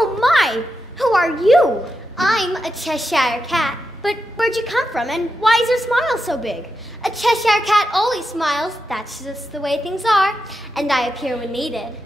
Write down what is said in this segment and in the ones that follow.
Oh my! Who are you? I'm a Cheshire cat. But where'd you come from and why is your smile so big? A Cheshire cat always smiles. That's just the way things are. And I appear when needed.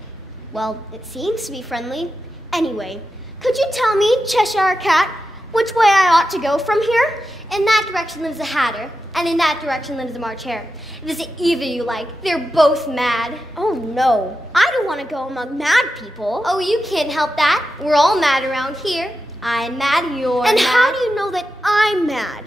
Well, it seems to be friendly. Anyway, could you tell me, Cheshire cat, which way I ought to go from here? In that direction lives a hatter, and in that direction lives the March hare. If it's either you like, they're both mad. Oh no, I don't want to go among mad people. Oh, you can't help that. We're all mad around here. I'm mad, you're and mad. how do you know that I'm mad?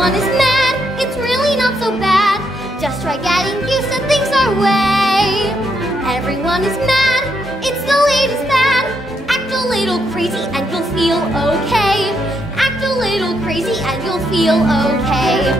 Everyone is mad, it's really not so bad. Just try getting used to things our way. Everyone is mad, it's the latest fad. Act a little crazy and you'll feel okay. Act a little crazy and you'll feel okay.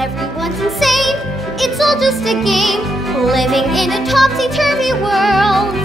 Everyone's insane, it's all just a game. Living in a topsy-turvy world.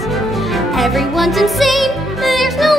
Everyone's insane, there's no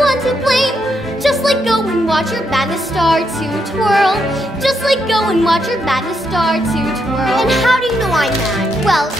watch your madness start to twirl. Just like go and watch your madness start to twirl. And how do you know I'm mad? Well,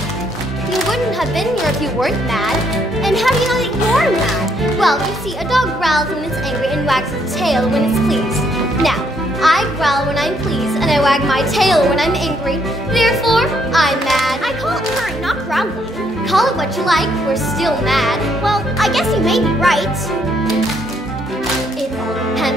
you wouldn't have been here if you weren't mad. And how do you know that you're mad? Well, you see, a dog growls when it's angry and wags its tail when it's pleased. Now, I growl when I'm pleased and I wag my tail when I'm angry. Therefore, I'm mad. I call it purring, not growling. Call it what you like, we're still mad. Well, I guess you may be right.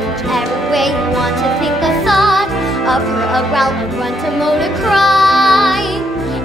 Whichever way you want to think a thought. of her a growl, a grunt, a moan, a cry.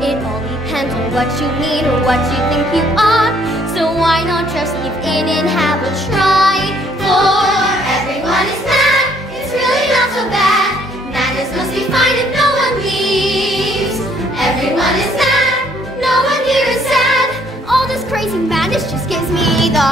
It all depends on what you mean or what you think you are. So why not just leave in and have a try? For everyone is mad, it's really not so bad. Madness must be fine if no one leaves. Everyone is mad, no one here is sad. All this crazy madness just gives me the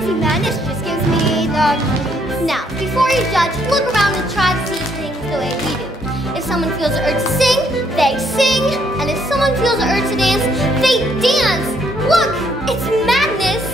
crazy madness just gives me the. Now, before you judge, look around and try to see things the way we do. If someone feels the urge to sing, they sing. And if someone feels the urge to dance, they dance. Look, it's madness.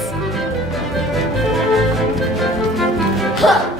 Huh.